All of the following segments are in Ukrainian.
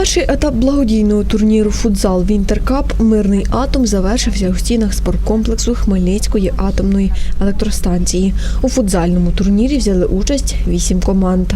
Перший етап благодійного турніру футзал Вінтеркап Мирний атом завершився у стінах спорткомплексу Хмельницької атомної електростанції. У футзальному турнірі взяли участь вісім команд.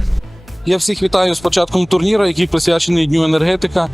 Я всіх вітаю з початком турніру, який присвячений Дню енергетика.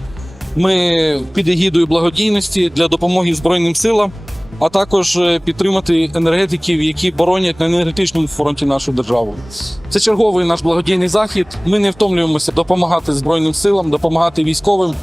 Ми під егідою благодійності для допомоги Збройним силам, а також е, підтримати енергетиків, які боронять на енергетичному фронті нашу державу. Це черговий наш благодійний захід. Ми не втомлюємося допомагати Збройним силам, допомагати військовим,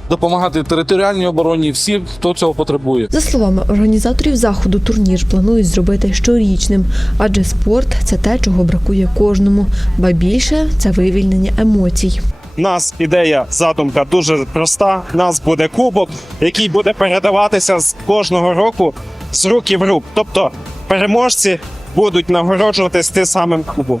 допомагати територіальній обороні, всім, хто цього потребує. За словами організаторів заходу, турнір планують зробити щорічним, адже спорт це те, чого бракує кожному, ба більше це вивільнення емоцій. Нас ідея задумка дуже проста. У нас буде кубок, який буде передаватися з кожного року з руки в рук. Тобто переможці будуть нагороджуватись тим самим кубом.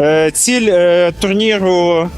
Е, Ціль е, турніру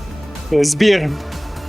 е, збір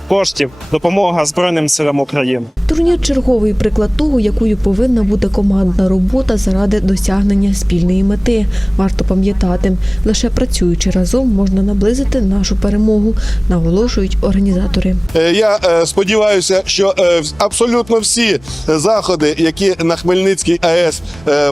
коштів, допомога Збройним силам України. Турнір черговий приклад того, якою повинна бути командна робота заради досягнення спільної мети. Варто пам'ятати, лише працюючи разом можна наблизити нашу перемогу, наголошують організатори. Е, Я е, сподіваюся, що е, абсолютно всі заходи, які на Хмельницькій АЕС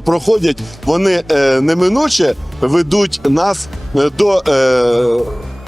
проходять, вони неминуче ведуть нас до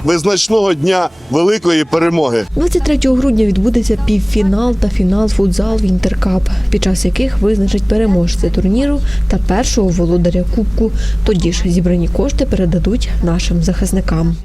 визначного дня великої перемоги. 23 грудня відбудеться півфінал та фінал футзал Вінтеркап, під час яких визначать переможця турніру та першого володаря кубку. Тоді ж зібрані кошти передадуть нашим захисникам.